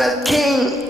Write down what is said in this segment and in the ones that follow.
of king.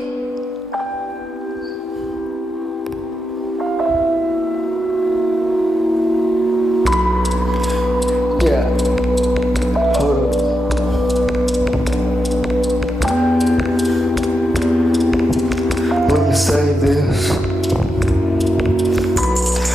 Say this.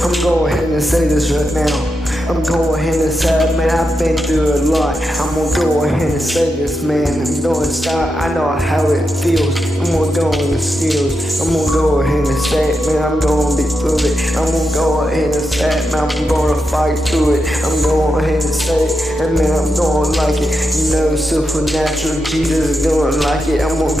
I'm going ahead and say this right now. I'm going ahead and say, man, I've been through a lot. I'm gonna go ahead and say this, man. I'm gonna start. I know how it feels. I'm gonna go in the steals. I'm gonna go ahead and say it, man. I'm gonna be through it. I'm gonna go ahead and say it, man. I'm gonna fight through it. I'm going ahead and say it, and man, I'm gonna like it. You know, supernatural Jesus is gonna like it. I'm gonna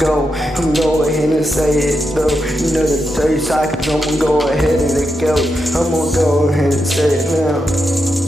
go. I'm going ahead and say it, though. You know, the 30 seconds, I'm gonna go ahead and go. I'm gonna go ahead and say it now.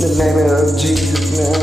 The name of Jesus now.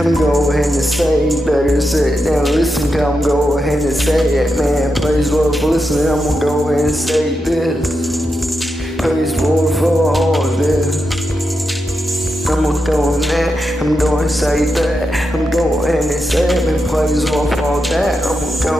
I'm going ahead and say better sit down, listen, come go ahead and say it, man. Praise Lord for listening, I'm gonna go ahead and say this. Praise Lord for all this. I'm gonna go on that, I'm going to say that, I'm going and say it, man. Praise for all that. I'm gonna go,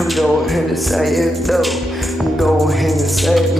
I'm going and say it though. I'm going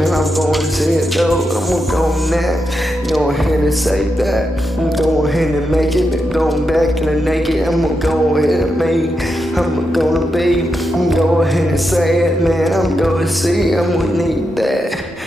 man. I'm going to it though. I'm gonna go that. Go ahead and say that. I'm going ahead and make it. Been going back in the naked. I'm gonna go ahead and make. I'm gonna be. I'm going ahead and say it, man. I'm gonna see. I'm gonna need that.